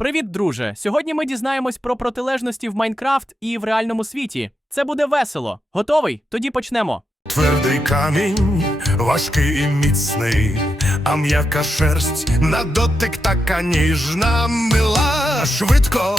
Привіт, друже! Сьогодні ми дізнаємось про протилежності в Майнкрафт і в реальному світі. Це буде весело. Готовий? Тоді почнемо. Твердий камінь, важкий і міцний, а м'яка шерсть на дотик така ніжна, мила швидко.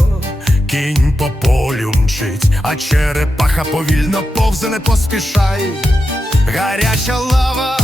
Кінь по полю мчить, а черепаха повільно повзе не поспішай. Гаряча лава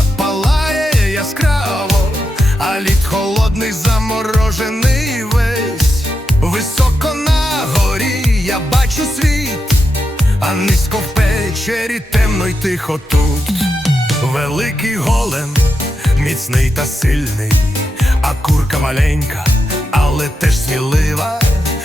а низько в печері темно й тихо тут. Великий голем, міцний та сильний, а курка маленька, але теж смілива.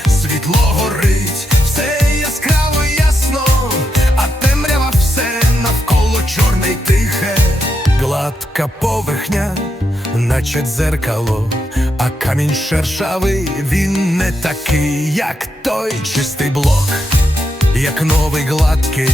Світло горить, все яскраво ясно, а темрява все навколо чорне й тихе. Гладка поверхня, наче дзеркало, а камінь шершавий, він не такий, як той чистий блок як новий гладкий,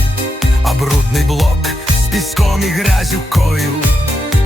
а брудний блок з піском і грязю кою.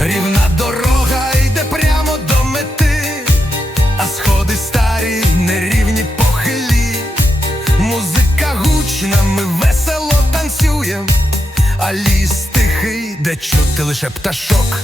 Рівна дорога йде прямо до мети, а сходи старі, нерівні похилі. Музика гучна, ми весело танцюєм, а ліс тихий, де чути лише пташок.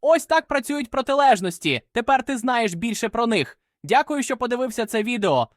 Ось так працюють протилежності. Тепер ти знаєш більше про них. Дякую, що подивився це відео.